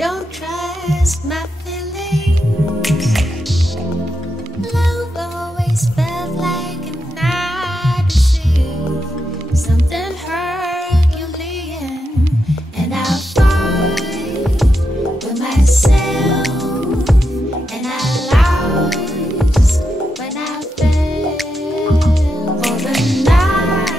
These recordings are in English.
Don't trust my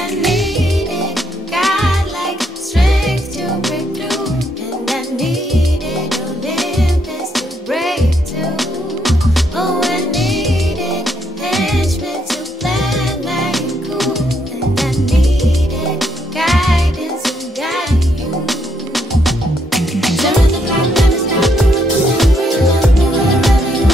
and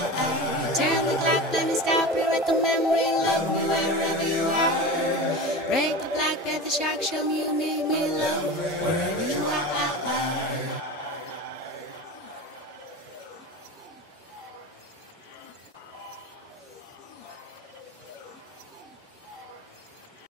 Turn the clock, let me stop you at the memory. Love me wherever you are. Break the black, get the shock, show me you need me. Love wherever you are.